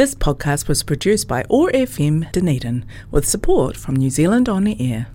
This podcast was produced by ORFM Dunedin with support from New Zealand On Air.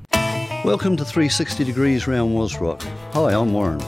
Welcome to 360 Degrees Round Wazrock. Hi, I'm Warren.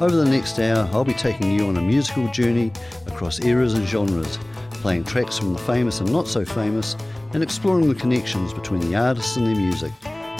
Over the next hour, I'll be taking you on a musical journey across eras and genres, playing tracks from the famous and not so famous, and exploring the connections between the artists and their music.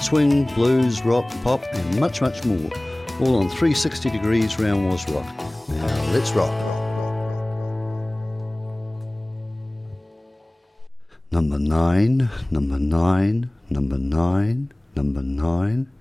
Swing, blues, rock, pop, and much, much more. All on 360 Degrees Round Wazrock. Now, let's rock. Number nine, number nine, number nine, number nine.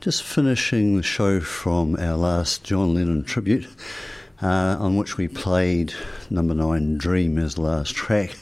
Just finishing the show from our last John Lennon tribute, uh, on which we played number nine, Dream, as last track.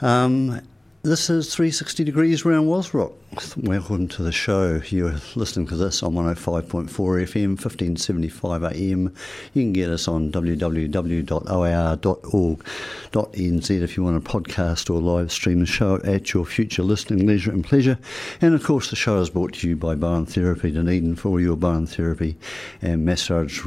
Um, this is 360 Degrees Round Wazrock. Welcome to the show. You're listening to this on 105.4 FM, 1575 AM. You can get us on www.oar.org.nz if you want a podcast or live stream the show at your future listening leisure and pleasure. And of course, the show is brought to you by Bowen Therapy Dunedin for your Bowen Therapy and massage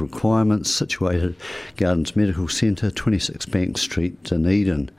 requirements, situated Gardens Medical Centre, 26 Bank Street, Dunedin.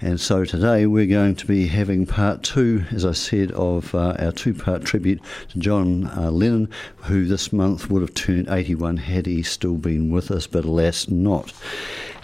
And so today we're going to be having part two, as I said, of uh, our two part tribute to John uh, Lennon, who this month would have turned 81 had he still been with us, but alas, not.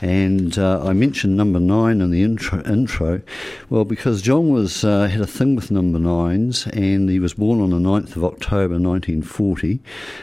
And uh, I mentioned number nine in the intro, intro well, because John was uh, had a thing with number nines, and he was born on the 9th of October 1940.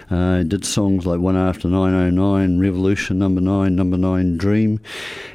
Uh, did songs like One After 909, Revolution, Number Nine, Number Nine, Dream,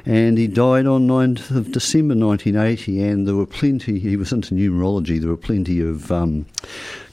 and he died on 9th of December 1980. And there were plenty. He was into numerology. There were plenty of um,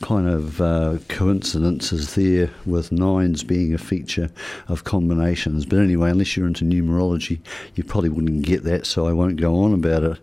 kind of uh, coincidences there with nines being a feature of combinations. But anyway, unless you're into numerology, you probably wouldn't get that, so I won't go on about it.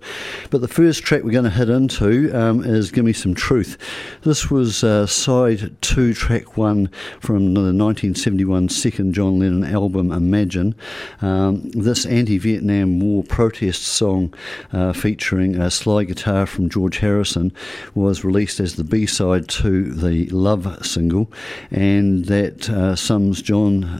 But the first track we're going to hit into um, is Give Me Some Truth. This was uh, side two, track one from the 1971 second John Lennon album, Imagine. Um, this anti Vietnam War protest song uh, featuring a slide guitar from George Harrison was released as the B side to the Love single, and that uh, sums John,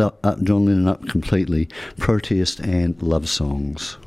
up, John Lennon up completely protest and love songs.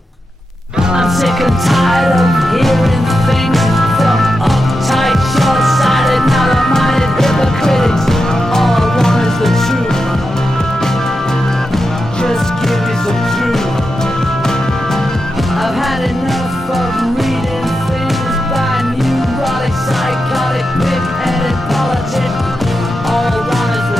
I'm sick and tired of hearing things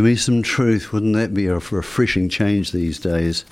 Give me some truth. Wouldn't that be a refreshing change these days?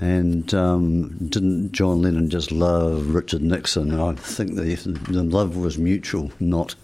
And um, didn't John Lennon just love Richard Nixon? I think the, the love was mutual, not.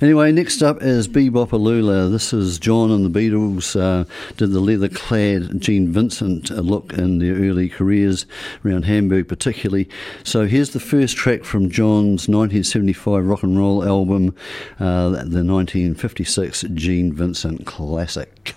Anyway, next up is Be-Bop-A-Lula. This is John and the Beatles uh, did the leather clad Gene Vincent uh, look in their early careers around Hamburg, particularly. So here's the first track from John's 1975 rock and roll album, uh, the 1956 Gene Vincent classic.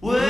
Well-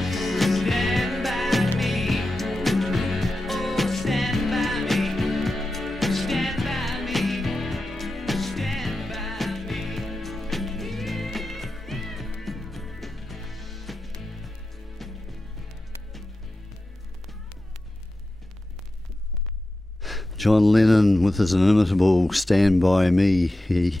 John Lennon with his inimitable Stand By Me. He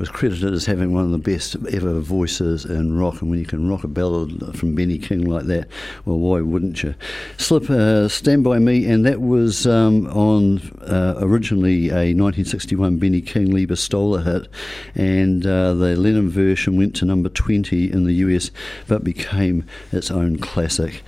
was credited as having one of the best ever voices in rock, and when you can rock a ballad from Benny King like that, well, why wouldn't you? Slip, uh, Stand By Me, and that was um, on uh, originally a 1961 Benny King Leiber Stoller hit, and uh, the Lennon version went to number 20 in the US, but became its own classic.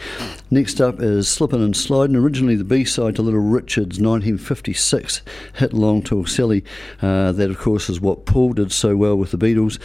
Next up is Slippin' and Slidin', originally the B-side to Little Richard's 1956 hit Long Tall Sally. Uh, that, of course, is what Paul did so well with the Beatles.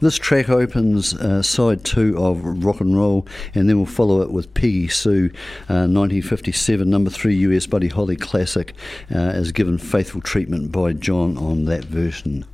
This track opens uh, side two of Rock and Roll, and then we'll follow it with Peggy Sue, uh, 1957, number three US Buddy Holly classic, uh, as given faithful treatment by John on that version.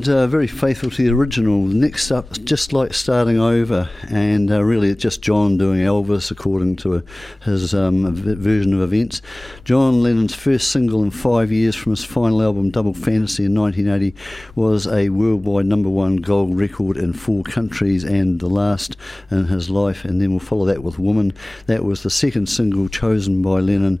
And uh, very faithful to the original. Next up, just like starting over, and uh, really it's just John doing Elvis according to his um, version of events. John Lennon's first single in five years from his final album Double Fantasy in 1980 was a worldwide number one gold record in four countries and the last in his life. And then we'll follow that with Woman. That was the second single chosen by Lennon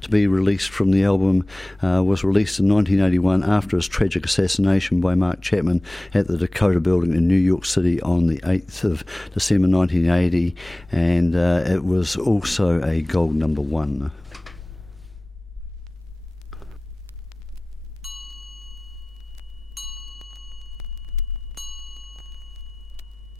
to be released from the album. Uh, was released in 1981 after his tragic assassination by Mark Chapman at the Dakota Building in New York City on the 8th of December 1980, and uh, it was also a gold number one.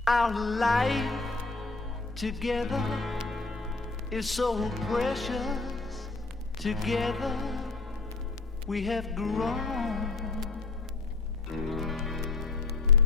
Our life together is so precious. Together we have grown.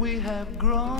We have grown.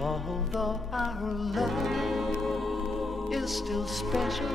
Although our love is still special.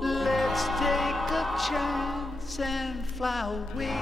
Let's take a chance and fly away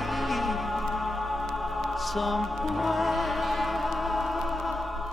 somewhere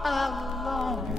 alone.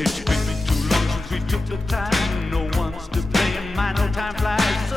It's been too long since we took the time. No one's to blame. My no time flies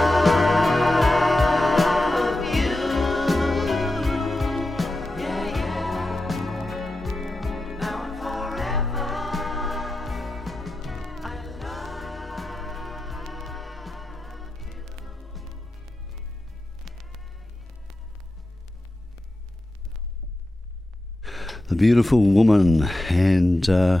Beautiful Woman, and uh,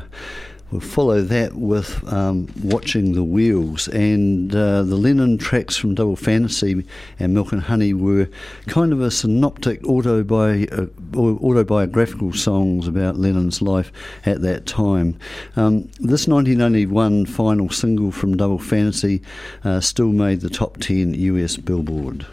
we'll follow that with um, Watching the Wheels. And uh, the Lennon tracks from Double Fantasy and Milk and Honey were kind of a synoptic autobi- uh, autobiographical songs about Lennon's life at that time. Um, this 1991 final single from Double Fantasy uh, still made the top 10 US Billboard.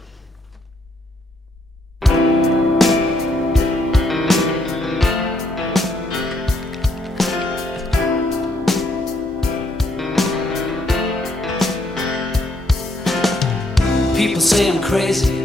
Say I'm crazy.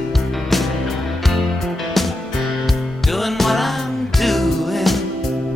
Doing what I'm doing.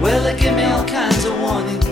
Well, they give me all kinds of warnings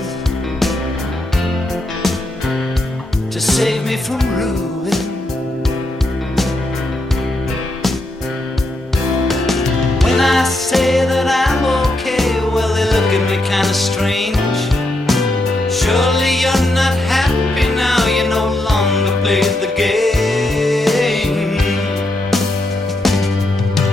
to save me from ruin.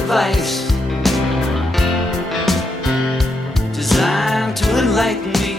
Advice designed to enlighten me.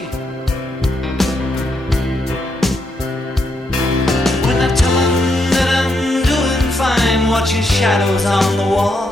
When I tell 'em that I'm doing fine, watching shadows on the wall.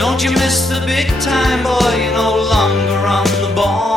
Don't you miss the big time, boy? You're no longer on the ball.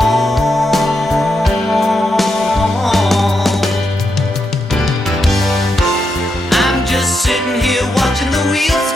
I'm just sitting here watching the wheels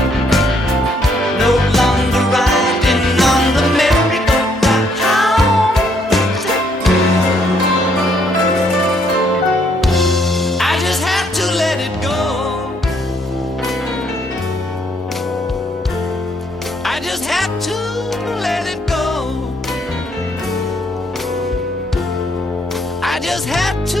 I just had to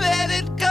let it go.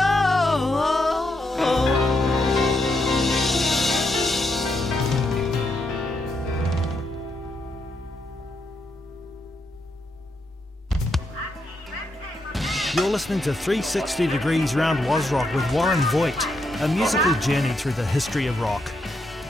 You're listening to 360 Degrees Round Wazrock with Warren Voigt, a musical journey through the history of rock.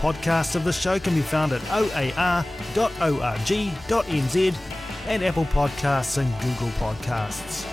Podcasts of the show can be found at oar.org.nz and Apple Podcasts and Google Podcasts.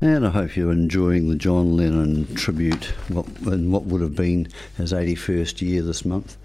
And I hope you're enjoying the John Lennon tribute in what would have been his 81st year this month.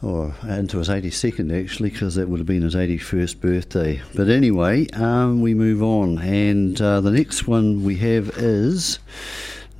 Or into his 82nd, actually, because that would have been his 81st birthday. But anyway, um, we move on. And uh, the next one we have is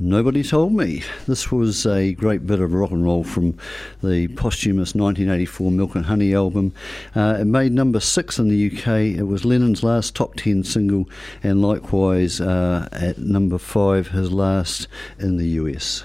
Nobody Told Me. This was a great bit of rock and roll from the posthumous 1984 Milk and Honey album. Uh, it made number six in the UK. It was Lennon's last top 10 single, and likewise uh, at number five, his last in the US.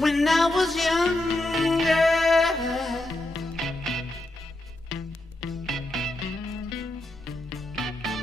When I was younger,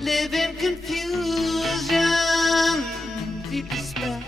live in confusion, deep despair.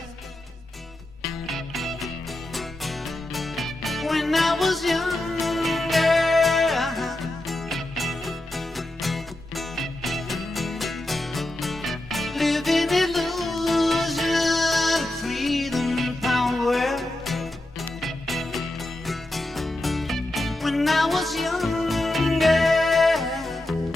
When I was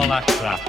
All that crap.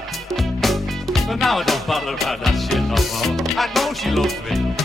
But now I don't bother about that shit no more. I know she loves me.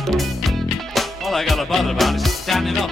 All I gotta bother about is standing up.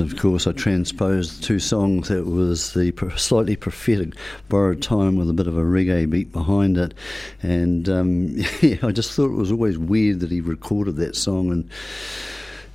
Of course, I transposed two songs. It was the slightly prophetic Borrowed Time with a bit of a reggae beat behind it. And um, yeah, I just thought it was always weird that he recorded that song and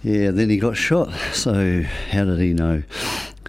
yeah, then he got shot. So how did he know?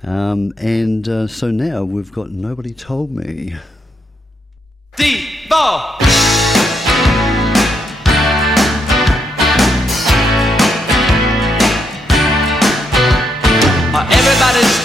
Um, and uh, so now we've got Nobody Told Me. D-ball.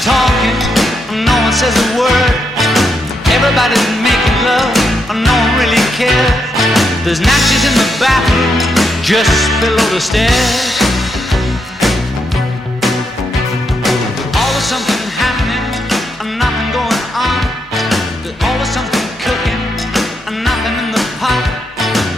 Talking, no one says a word. Everybody's making love, I no one really cares. There's natches in the bathroom, just below the stairs. Always something happening, and nothing going on. There's always something cooking, and nothing in the pot.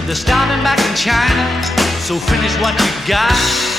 They're starving back in China, so finish what you got.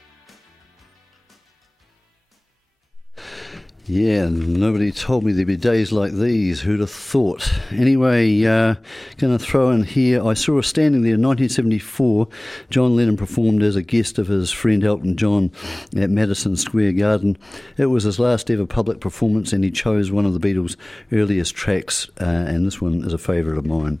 Me there'd be days like these. Who'd have thought? Anyway, uh, going to throw in here. I saw her standing there in 1974. John Lennon performed as a guest of his friend Elton John at Madison Square Garden. It was his last ever public performance, and he chose one of the Beatles' earliest tracks, uh, and this one is a favourite of mine.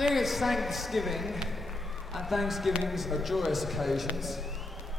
It's Thanksgiving, and Thanksgivings are joyous occasions,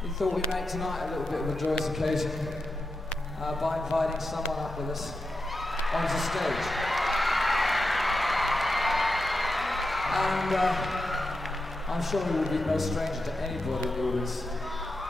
we thought we'd make tonight a little bit of a joyous occasion uh, by inviting someone up with us onto stage. And uh, I'm sure he will be no stranger to anybody in the audience.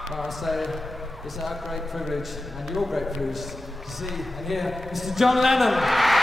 But I say it's our great privilege, and your great privilege, to see and hear Mr. John Lennon.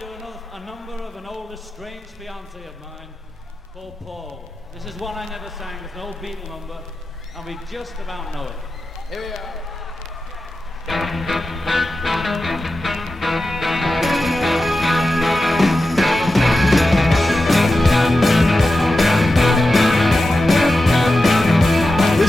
Do another, a number of an old estranged fiance of mine called Paul. This is one I never sang. It's an old Beatle number, and we just about know it. Here we are.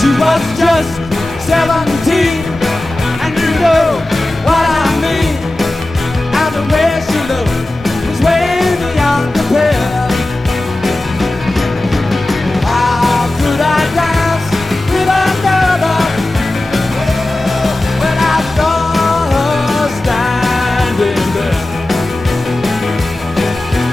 She was just 17,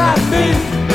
at me,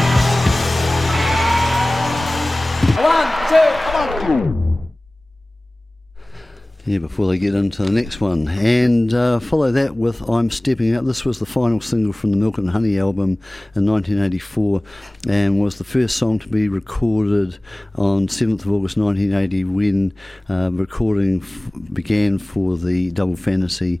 Before they get into the next one. And uh, follow that with I'm Stepping Out. This was the final single from the Milk and Honey album in 1984 and was the first song to be recorded on 7th of August 1980 when uh, recording f- began for the Double Fantasy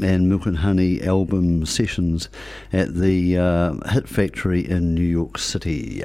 and Milk and Honey album sessions at the uh, Hit Factory in New York City.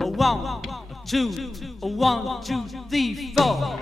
A one, a two, a one, two, three, four.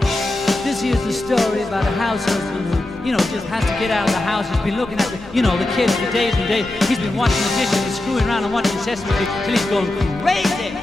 This here's the story about a house husband who, you know, just has to get out of the house. He's been looking at the, you know, the kids for days and days. He's been watching the dishes and screwing around and watching Sesame Street till he's going crazy.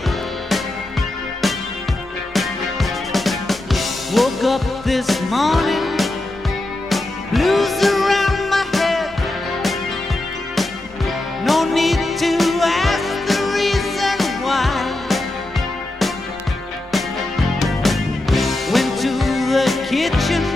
Woke up this morning, blues kitchen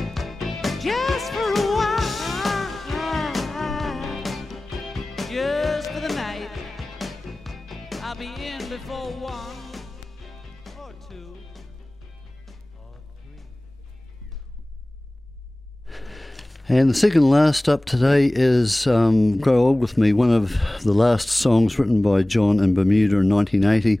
And the second last up today is um, Grow Old With Me, one of the last songs written by John in Bermuda in 1980.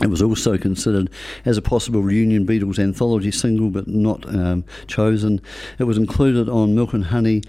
It was also considered as a possible reunion Beatles anthology single, but not um, chosen. It was included on Milk and Honey,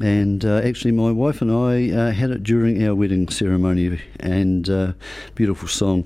and uh, actually, my wife and I uh, had it during our wedding ceremony, and uh, beautiful song.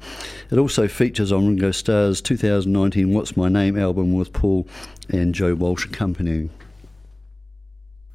It also features on Ringo Starr's 2019 What's My Name album with Paul and Joe Walsh accompanying.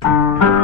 Time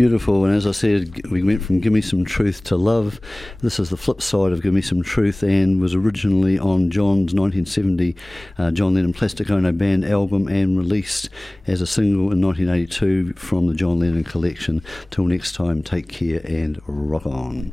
Beautiful. And as I said, we went from Give Me Some Truth to Love. This is the flip side of Give Me Some Truth and was originally on John's 1970 uh, John Lennon Plastic Ono Band album and released as a single in 1982 from the John Lennon collection. Till next time, take care and rock on.